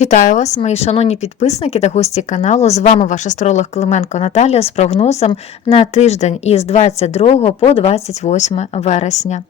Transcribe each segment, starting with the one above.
Вітаю вас, мої шановні підписники та гості каналу. З вами ваш астролог Клименко Наталія з прогнозом на тиждень із 22 по 28 вересня.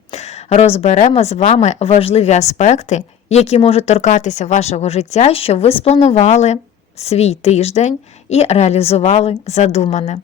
Розберемо з вами важливі аспекти, які можуть торкатися вашого життя, щоб ви спланували свій тиждень і реалізували задумане.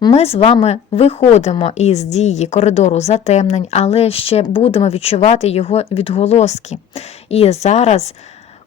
Ми з вами виходимо із дії коридору затемнень, але ще будемо відчувати його відголоски. І зараз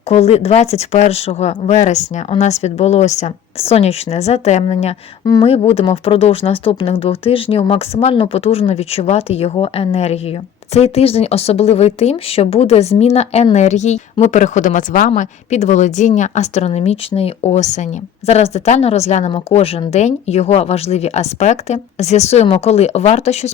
коли 21 вересня у нас відбулося сонячне затемнення, ми будемо впродовж наступних двох тижнів максимально потужно відчувати його енергію. Цей тиждень особливий тим, що буде зміна енергій. Ми переходимо з вами під володіння астрономічної осені. Зараз детально розглянемо кожен день його важливі аспекти, з'ясуємо, коли варто щось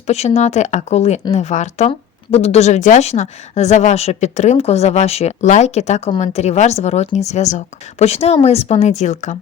починати, а коли не варто. Буду дуже вдячна за вашу підтримку, за ваші лайки та коментарі, ваш зворотній зв'язок. Почнемо ми з понеділка,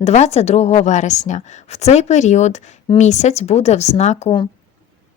22 вересня. В цей період місяць буде в знаку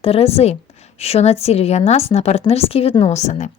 Терези, що націлює нас на партнерські відносини,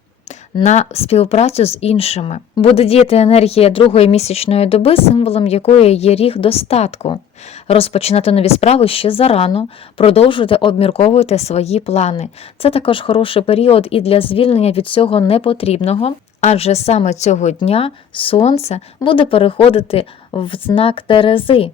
на співпрацю з іншими. Буде діяти енергія другої місячної доби, символом якої є ріг достатку. Розпочинати нові справи ще зарано, продовжуйте обмірковуйте свої плани. Це також хороший період і для звільнення від цього непотрібного, адже саме цього дня сонце буде переходити в знак Терези.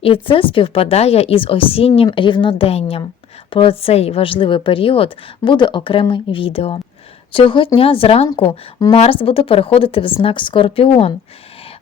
І це співпадає із осіннім рівноденням. Про цей важливий період буде окреме відео. Цього дня зранку Марс буде переходити в знак Скорпіон,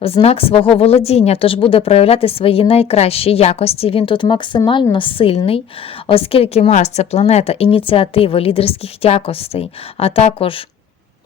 в знак свого володіння, тож буде проявляти свої найкращі якості. Він тут максимально сильний, оскільки Марс це планета ініціативи, лідерських якостей, а також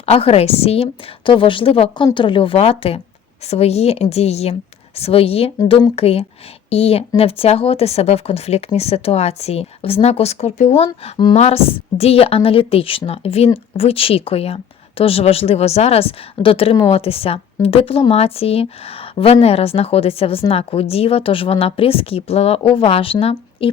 агресії, то важливо контролювати свої дії, свої думки і не втягувати себе в конфліктні ситуації. В знаку Скорпіон Марс діє аналітично, він вичікує. Тож важливо зараз дотримуватися дипломатії. Венера знаходиться в знаку Діва, тож вона прискіплива, уважна і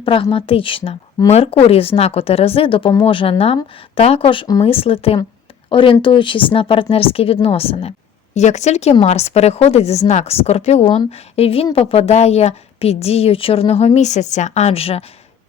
прагматична. Меркурій в знаку Терези допоможе нам також мислити, орієнтуючись на партнерські відносини. Як тільки Марс переходить в знак Скорпіон, він попадає під дію чорного місяця, адже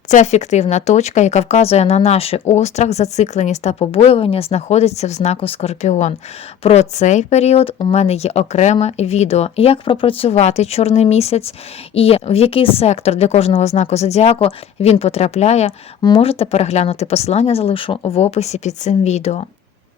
ця фіктивна точка, яка вказує на наш острах, зацикленість та побоювання, знаходиться в знаку Скорпіон. Про цей період у мене є окреме відео, як пропрацювати чорний місяць і в який сектор для кожного знаку зодіаку він потрапляє. Можете переглянути посилання, залишу в описі під цим відео.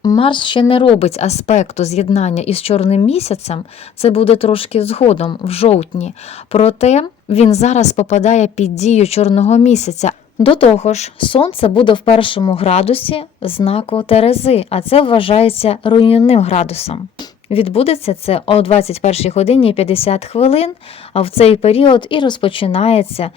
Марс ще не робить аспекту з'єднання із чорним місяцем, це буде трошки згодом, в жовтні. Проте він зараз попадає під дію чорного місяця. До того ж, сонце буде в першому градусі знаку Терези, а це вважається руйнівним градусом. Відбудеться це о 21 годині 50 хвилин, а в цей період і розпочинається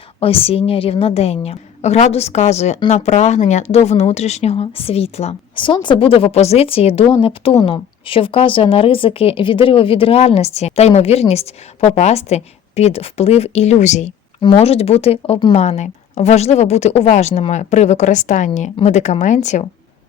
осіннє рівнодення. Градус вказує на прагнення до внутрішнього світла. Сонце буде в опозиції до Нептуну, що вказує на ризики відриву від реальності та ймовірність попасти під вплив ілюзій. Можуть бути обмани. Важливо бути уважними при використанні медикаментів.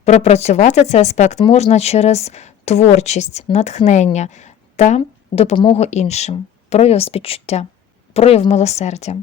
Пропрацювати цей аспект можна через творчість, натхнення та допомогу іншим, прояв співчуття, прояв милосердя.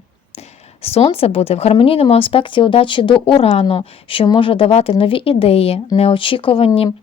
Сонце буде в гармонійному аспекті удачі до урану, що може давати нові ідеї, неочікувані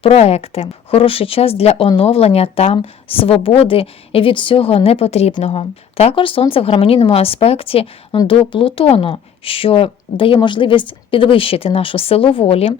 проекти, хороший час для оновлення та свободи від всього непотрібного. Також сонце в гармонійному аспекті до Плутону, що дає можливість підвищити нашу силу волі,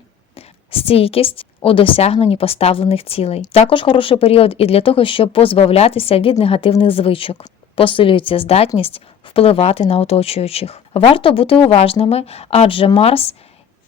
стійкість у досягненні поставлених цілей. Також хороший період і для того, щоб позбавлятися від негативних звичок. Посилюється здатність впливати на оточуючих. Варто бути уважними, адже Марс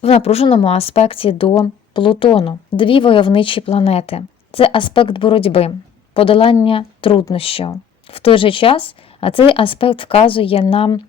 в напруженому аспекті до Плутону, дві войовничі планети. Це аспект боротьби, подолання труднощів. В той же час цей аспект вказує нам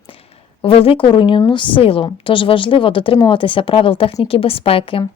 велику руйнівну силу, тож важливо дотримуватися правил техніки безпеки,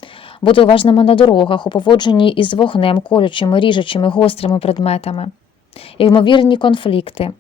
бути уважними на дорогах у поводженні із вогнем, колючими, ріжучими, гострими предметами, ймовірні конфлікти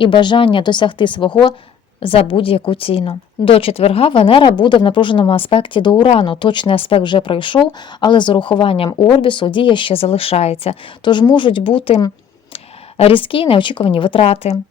і бажання досягти свого за будь-яку ціну. До четверга Венера буде в напруженому аспекті до Урану. Точний аспект вже пройшов, але з урахуванням Орбісу дія ще залишається, тож можуть бути різкі неочікувані витрати,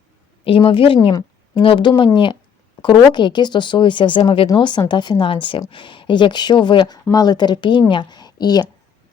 ймовірні необдумані кроки, які стосуються взаємовідносин та фінансів. Якщо ви мали терпіння і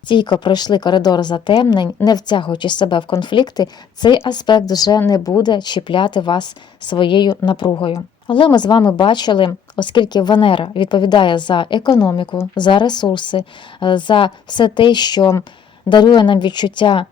стійко пройшли коридор затемнень, не втягуючи себе в конфлікти, цей аспект вже не буде чіпляти вас своєю напругою. Але ми з вами бачили, оскільки Венера відповідає за економіку, за ресурси, е, за все те, що дарує нам відчуття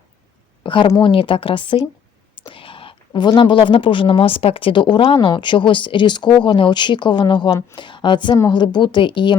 гармонії та краси. Вона була в напруженому аспекті до урану, чогось різкого, неочікуваного. Е, Це могли бути і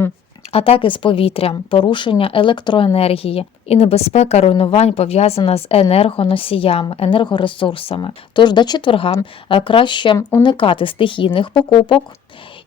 атаки з повітря, порушення електроенергії і небезпека руйнувань пов'язана з енергоносіями, енергоресурсами. Тож до четверга е, краще уникати стихійних покупок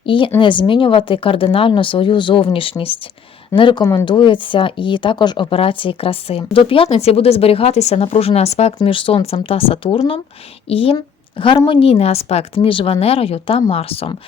і не змінювати кардинально свою зовнішність. Не рекомендується і також операції краси. До п'ятниці буде зберігатися напружений аспект між Сонцем та Сатурном і гармонійний аспект між Венерою та Марсом.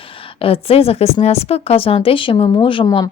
Е, Цей захисний аспект вказує на те, що ми можемо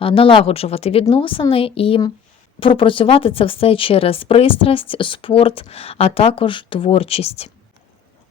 е, налагоджувати відносини і пропрацювати це все через пристрасть, спорт, а також творчість.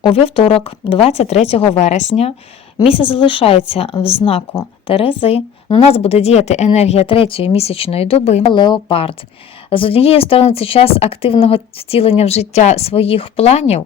У вівторок, 23 вересня, місяць залишається в знаку Терези. На нас буде діяти енергія третьої місячної доби Леопард. З однієї сторони, це час активного втілення в життя своїх планів,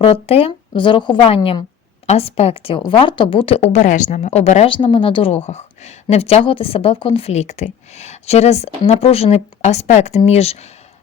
проте з урахуванням аспектів варто бути обережними, обережними на дорогах, не втягувати себе в конфлікти. Через напружений аспект між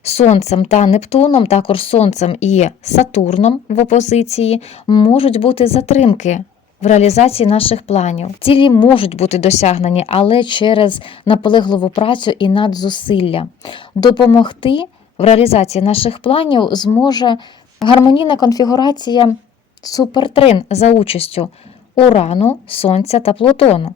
Сонцем та Нептуном, також Сонцем і Сатурном в опозиції, можуть бути затримки в реалізації наших планів. Цілі можуть бути досягнені, але через наполегливу працю і надзусилля. Допомогти в реалізації наших планів зможе гармонійна конфігурація супертрин за участю Урану, Сонця та Плутону.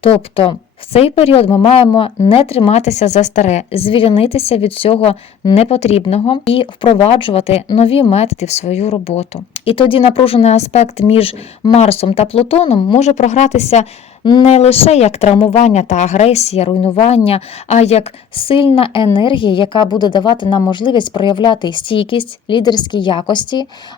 Тобто в цей період ми маємо не триматися за старе, звільнитися від цього непотрібного і впроваджувати нові методи в свою роботу. І тоді напружений аспект між Марсом та Плутоном може програтися не лише як травмування та агресія, руйнування, а як сильна енергія, яка буде давати нам можливість проявляти стійкість, лідерські якості,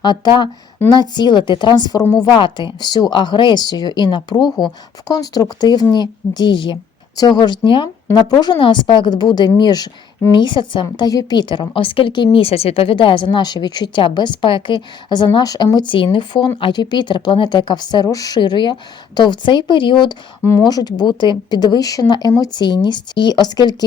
а та націлити, трансформувати всю агресію і напругу в конструктивні дії. Цього ж дня напружений аспект буде між місяцем та Юпітером, оскільки місяць відповідає за наше відчуття безпеки, за наш емоційний фон, а Юпітер планета, яка все розширює, то в цей період можуть бути підвищена емоційність, і оскільки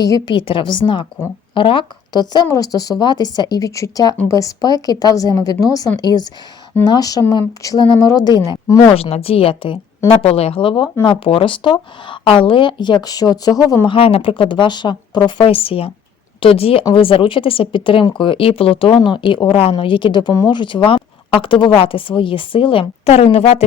Юпітер в знаку рак, то це може стосуватися і відчуття безпеки та взаємовідносин із нашими членами родини. Можна діяти наполегливо, напористо, але якщо цього вимагає, наприклад, ваша професія, тоді ви заручитеся підтримкою і Плутону, і Урану, які допоможуть вам активувати свої сили та руйнувати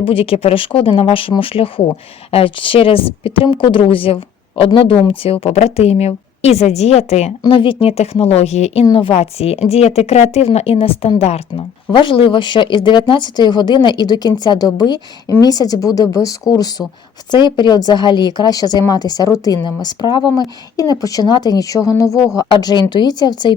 будь-які перешкоди на вашому шляху е, через підтримку друзів, однодумців, побратимів. І задіяти новітні технології, інновації, діяти креативно і нестандартно. Важливо, що із 19 години і до кінця доби місяць буде без курсу. В цей період взагалі краще займатися рутинними справами і не починати нічого нового, адже інтуїція в цей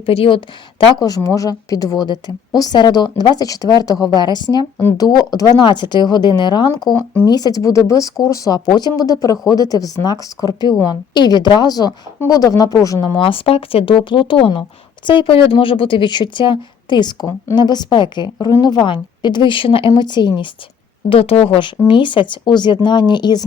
період також може підводити. У середу, 24 вересня, до 12 години ранку місяць буде без курсу, а потім буде переходити в знак Скорпіон. І відразу буде в напруженому аспекті до Плутону. В цей період може бути відчуття тиску, небезпеки, руйнувань, підвищена емоційність. До того ж, місяць у з'єднанні із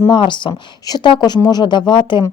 Марсом, що також може давати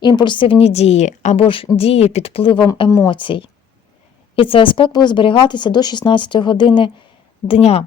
імпульсивні дії або ж дії під впливом емоцій. І цей аспект буде зберігатися до 16 години дня,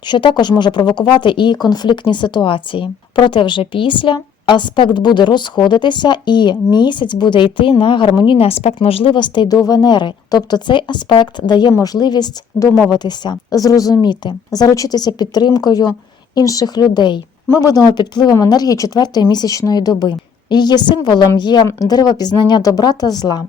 що також може провокувати і конфліктні ситуації. Проте вже після аспект буде розходитися, і місяць буде йти на гармонійний аспект можливостей до Венери. Тобто цей аспект дає можливість домовитися, зрозуміти, заручитися підтримкою інших людей. Ми будемо під впливом енергії четвертої місячної доби. Її символом є дерево пізнання добра та зла,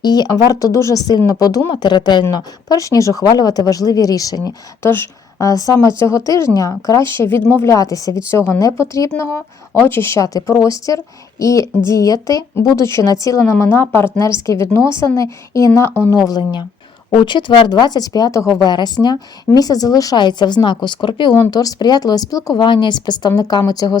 і варто дуже сильно подумати ретельно, перш ніж ухвалювати важливі рішення. Тож саме цього тижня краще відмовлятися від цього непотрібного, очищати простір і діяти, будучи націленими на партнерські відносини і на оновлення. У четвер, 25 вересня, місяць залишається в знаку Скорпіон, тож сприятливе спілкування із представниками цього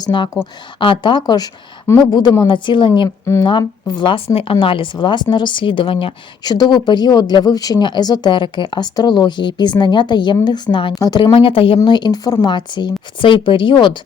знаку, а також ми будемо націлені на власний аналіз, власне розслідування, чудовий період для вивчення езотерики, астрології, пізнання таємних знань, отримання таємної інформації. В цей період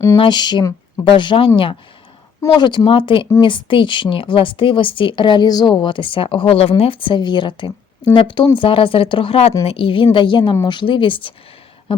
наші бажання можуть мати містичні властивості реалізовуватися. Головне в це вірити. Нептун зараз ретроградний і він дає нам можливість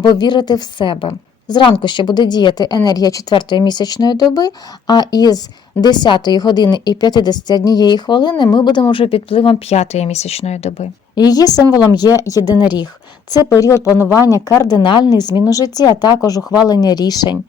повірити в себе. Зранку ще буде діяти енергія четвертої місячної доби, а із 10 години і 51 хвилини ми будемо вже під впливом п'ятої місячної доби. Її символом є єдиноріг. Це період планування кардинальних змін у житті, а також ухвалення рішень.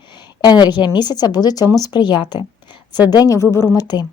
Енергія місяця буде цьому сприяти. Це день вибору мети.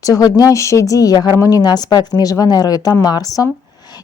Цього дня ще діє гармонійний аспект між Венерою та Марсом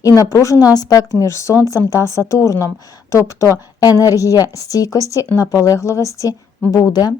і напружений аспект між Сонцем та Сатурном, тобто енергія стійкості, наполегливості буде,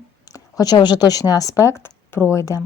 хоча вже точний аспект пройде.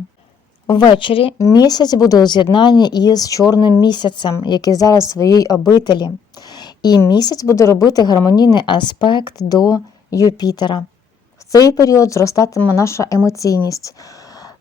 Ввечері місяць буде у з'єднанні із чорним місяцем, який зараз в своїй обителі. І місяць буде робити гармонійний аспект до Юпітера. В цей період зростатиме наша емоційність.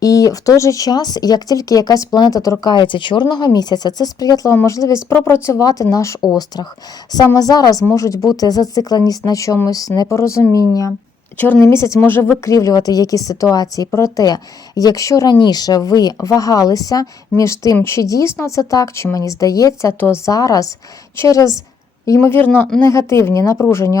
І в той же час, як тільки якась планета торкається чорного місяця, це сприятлива можливість пропрацювати наш острах. Саме зараз можуть бути зацикленість на чомусь, непорозуміння. Чорний місяць може викривлювати якісь ситуації. Проте, якщо раніше ви вагалися між тим, чи дійсно це так, чи мені здається, то зараз через ймовірно негативні напружені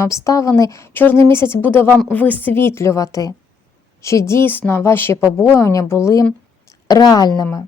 обставини чорний місяць буде вам висвітлювати чи дійсно ваші побоювання були реальними,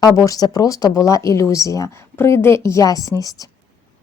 або ж це просто була ілюзія, прийде ясність.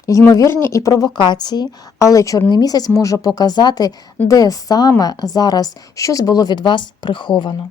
Ймовірні і провокації, але чорний місяць може показати, де саме зараз щось було від вас приховано.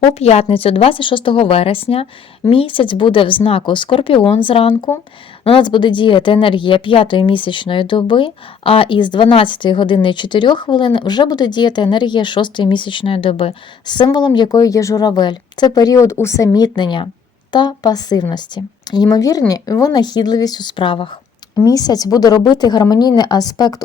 У п'ятницю, 26 вересня, місяць буде в знаку Скорпіон зранку. На нас буде діяти енергія п'ятої місячної доби, а із 12 години 4 хвилин вже буде діяти енергія шостої місячної доби, символом якої є журавель. Це період усамітнення та пасивності. Ймовірні винахідливість у справах. Місяць буде робити гармонійний аспект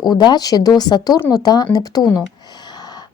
удачі до Сатурну та Нептуну.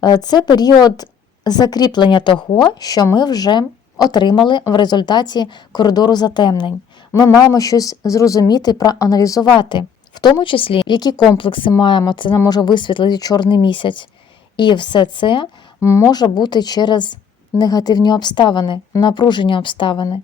Е, Це період закріплення того, що ми вже отримали в результаті коридору затемнень. Ми маємо щось зрозуміти, проаналізувати, в тому числі, які комплекси маємо, це нам може висвітлити чорний місяць. І все це може бути через негативні обставини, напружені обставини.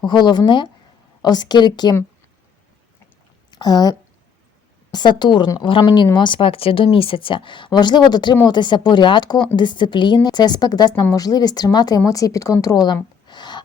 Головне, оскільки е, Сатурн в гармонійному аспекті до місяця. Важливо дотримуватися порядку, дисципліни. Цей аспект дасть нам можливість тримати емоції під контролем.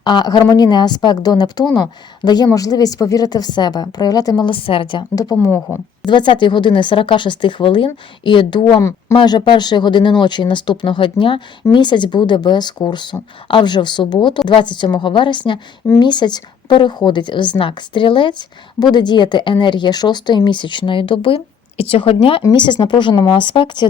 А гармонійний аспект до Нептуну дає можливість повірити в себе, проявляти милосердя, допомогу. З 20 години 46 хвилин і до майже першої години ночі наступного дня місяць буде без курсу. А вже в суботу, 27 вересня, місяць переходить в знак стрілець, буде діяти енергія шостої місячної доби. І цього дня місяць в напруженому аспекті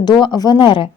до Венери.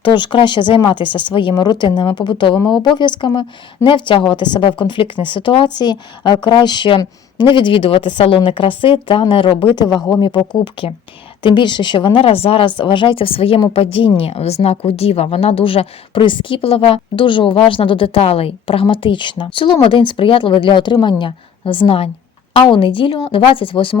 Тож краще займатися своїми рутинними побутовими обов'язками, не втягувати себе в конфліктні ситуації, краще не відвідувати салони краси та не робити вагомі покупки. Тим більше, що Венера зараз вважається в своєму падінні в знаку Діва. Вона дуже прискіплива, дуже уважна до деталей, прагматична. В цілому день сприятливий для отримання знань. А у неділю, 28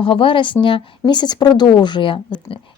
вересня, місяць продовжує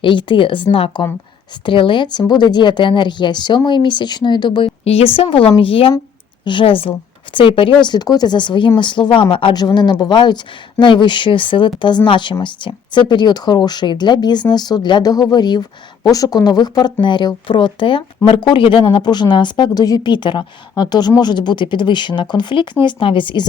йти знаком стрілець, буде діяти енергія сьомої місячної доби. Її символом є жезл. В цей період слідкуйте за своїми словами, адже вони набувають найвищої сили та значимості. Це період хороший для бізнесу, для договорів, пошуку нових партнерів. Проте Меркурій йде на напружений аспект до Юпітера, тож можуть бути підвищена конфліктність навіть із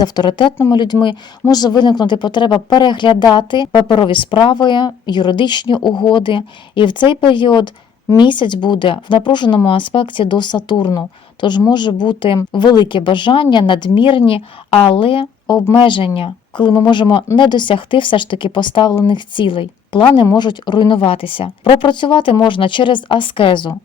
авторитетними людьми. Може виникнути потреба переглядати паперові справи, юридичні угоди. І в цей період місяць буде в напруженому аспекті до Сатурну. Тож може бути велике бажання, надмірні, але обмеження, коли ми можемо не досягти все ж таки поставлених цілей. Плани можуть руйнуватися. Пропрацювати можна через аскезу,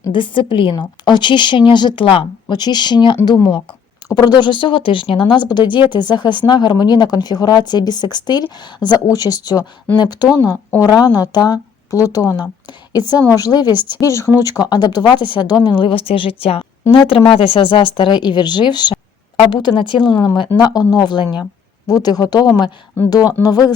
дисципліну, очищення житла, очищення думок. Упродовж усього тижня на нас буде діяти захисна гармонійна конфігурація бісекстиль за участю Нептуну, Урану та Плутона. І це можливість більш гнучко адаптуватися до мінливостей життя, не триматися за старе і відживше, а бути націленими на оновлення, бути готовими до нових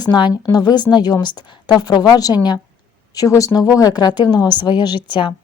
знань, нових знайомств та впровадження чогось нового і креативного в своє життя.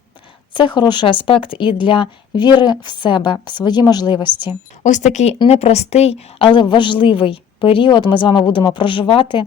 Це хороший аспект і для віри в себе, в свої можливості. Ось такий непростий, але важливий період ми з вами будемо проживати.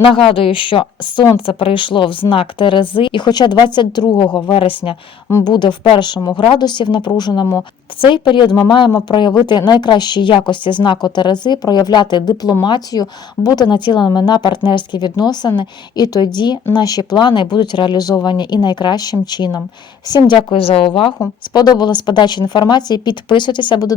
Нагадую, що сонце перейшло в знак Терези, і хоча 22 вересня буде в першому градусі в напруженому, в цей період ми маємо проявити найкращі якості знаку Терези, проявляти дипломатію, бути націленими на партнерські відносини, і тоді наші плани будуть реалізовані і найкращим чином. Всім дякую за увагу. Сподобалась подача інформації. Підписуйтеся, буду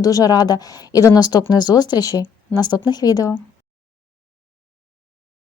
дуже рада. І до наступних зустрічей наступних відео.